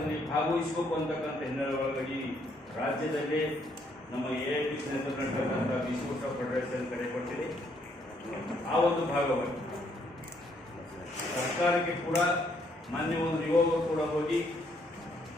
ಹೋರಾಟದಲ್ಲಿ ಭಾಗವಹಿಸಬೇಕು ಅಂತಕ್ಕಂಥ ಹಿನ್ನೆಲೆ ಒಳಗಾಗಿ ರಾಜ್ಯದಲ್ಲಿ ನಮ್ಮ ಎ ಐ ಪಿ ಸಿ ಬಿಸಿ ಊಟ ಫೆಡರೇಷನ್ ಕರೆ ಕೊಟ್ಟಿದೆ. ಆ ಒಂದು ಭಾಗವಾಗಿ ಸರ್ಕಾರಕ್ಕೆ ಕೂಡ ಮಾನ್ಯ ಒಂದು ಯುವಕರು ಕೂಡ ಹೋಗಿ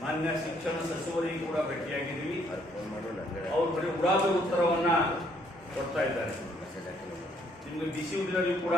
ಮಾನ್ಯ ಶಿಕ್ಷಣ ಸಚಿವರಿಗೆ ಕೂಡ ಭೇಟಿಯಾಗಿದ್ದೀವಿ. ಅವ್ರು ಬರೀ ಉಡಾದ ಉತ್ತರವನ್ನ ಕೊಡ್ತಾ ಇದ್ದಾರೆ. ನಿಮ್ಗೆ ಬಿಸಿ ಉದ್ರಲ್ಲಿ ಕೂಡ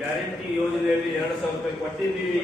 ಗ್ಯಾರಂಟಿ ಯೋಜನೆಯಲ್ಲಿ ಎರಡು ಸಾವಿರ ರೂಪಾಯಿ ಕೊಟ್ಟಿದ್ದೀವಿ.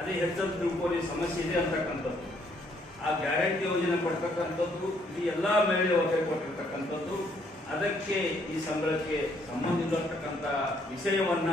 ಅದೇ ಹೆಚ್ಚಂತ ತಿಳ್ಕೊಳ್ಳಿ ಸಮಸ್ಯೆ ಇದೆ ಅಂತಕ್ಕಂಥದ್ದು. ಆ ಗ್ಯಾರಂಟಿ ಯೋಜನೆ ಕೊಡ್ತಕ್ಕಂಥದ್ದು ಈ ಎಲ್ಲ ಮಹಿಳೆ ವರ್ಗಕ್ಕೆ ಕೊಟ್ಟಿರ್ತಕ್ಕಂಥದ್ದು, ಅದಕ್ಕೆ ಈ ಸಂಬಳಕ್ಕೆ ಸಂಬಂಧಿಸಿರ್ತಕ್ಕಂಥ ವಿಷಯವನ್ನ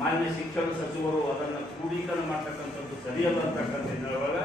ಮಾನ್ಯ ಶಿಕ್ಷಣ ಸಚಿವರು ಅದನ್ನು ಕ್ರೋಢೀಕರಣ ಮಾಡ್ತಕ್ಕಂಥದ್ದು ಸರಿಯಲ್ಲ ಅಂತಕ್ಕಂಥ ಹಿನ್ನೆಲೆಯೊಳಗ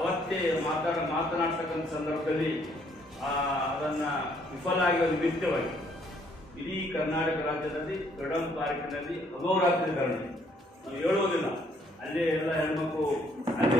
ಅವತ್ತೇ ಮಾತಾಡ ಮಾತನಾಡ್ತಕ್ಕಂಥ ಸಂದರ್ಭದಲ್ಲಿ ಅದನ್ನು ವಿಫಲ ಆಗಿರೋ ನಿಮಿತ್ತವಾಗಿ ಇಡೀ ಕರ್ನಾಟಕ ರಾಜ್ಯದಲ್ಲಿ ಫ್ರೀಡಂ ಪಾರ್ಕಿನಲ್ಲಿ ಅಹೋರಾತ್ರಿ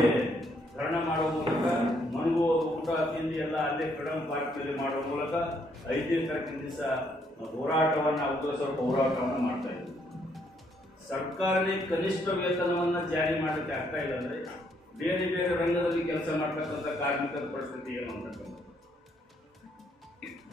ಅಲ್ಲೇ ಧರಣ ಮಾಡುವ ಮೂಲಕ ಮನಗು ಊಟ, ತಿಂಡಿ ಎಲ್ಲ ಅಲ್ಲೇ ಕಡಮ್ ಪಾರ್ಕ್ನಲ್ಲಿ ಮಾಡುವ ಮೂಲಕ ಐದನೇ ದಿವಸ ಹೋರಾಟವನ್ನ ಉದ್ದೇಶ ಹೋರಾಟವನ್ನು ಮಾಡ್ತಾ ಇದ್ದೀವಿ. ಸರ್ಕಾರನೇ ಕನಿಷ್ಠ ವೇತನವನ್ನು ಜಾರಿ ಮಾಡಲಿಕ್ಕೆ ಆಗ್ತಾ ಇಲ್ಲ ಅಂದರೆ ಬೇರೆ ಬೇರೆ ರಂಗದಲ್ಲಿ ಕೆಲಸ ಮಾಡ್ತಕ್ಕಂಥ ಕಾರ್ಮಿಕರ ಪರಿಸ್ಥಿತಿ ಏನು ಅಂತಕ್ಕಂಥ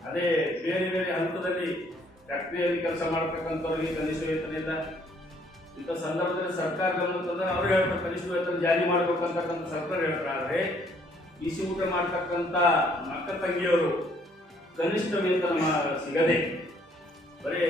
ಅದೇ ಬೇರೆ ಬೇರೆ ಹಂತದಲ್ಲಿ ಫ್ಯಾಕ್ಟ್ರಿಯಲ್ಲಿ ಕೆಲಸ ಮಾಡ್ತಕ್ಕಂಥವ್ರಿಗೆ ಕನಿಷ್ಠ ವೇತನ ಇಲ್ಲ. ಇಂಥ ಸಂದರ್ಭದಲ್ಲಿ ಸರ್ಕಾರ ಗಮನ ತಂದ್ರೆ ಅವ್ರು ಹೇಳ್ತಾರೆ, ಕನಿಷ್ಠ ವೇತನ ಜಾರಿ ಮಾಡಬೇಕು ಅಂತಕ್ಕಂಥ ಸರ್ಕಾರ ಹೇಳ್ತಾರೆ. ಬಿಸಿ ಊಟ ಮಾಡ್ತಕ್ಕಂಥ ಅಕ್ಕ ತಂಗಿಯವರು ಕನಿಷ್ಠ ವೇತನ ಸಿಗದೆ ಬರೀ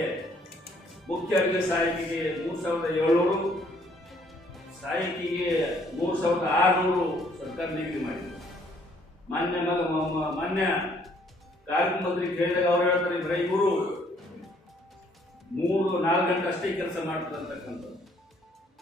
ಮುಖ್ಯ ಅಡುಗೆ ಸಹಾಯಕಿಗೆ ಮೂರು ಸಾವಿರದ ಏಳ್ನೂರು, ಸಾಹಿತಿಗೆ ಮೂರು ಸಾವಿರದ ಆರುನೂರು ಸರ್ಕಾರ ನಿಗದಿ ಮಾಡಿದೆ. ಮಾನ್ಯ ಮಗ ಮಾನ್ಯ ಕಾರ್ಮಿಕ ಮಂತ್ರಿ ಕೇಳಿದಾಗ ಅವ್ರು ಹೇಳ್ತಾರೆ ಬರೀ ಇವರು ಮೂರು ನಾಲ್ಕು ಗಂಟೆ ಅಷ್ಟೇ ಕೆಲಸ ಮಾಡ್ತಾರೆ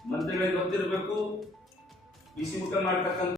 ಮಂತ್ರಿಗಳಿಗೆ ಗೊತ್ತಿರಬೇಕು ಬಿಸಿ ಊಟ ಮಾಡ್ತಕ್ಕಂಥ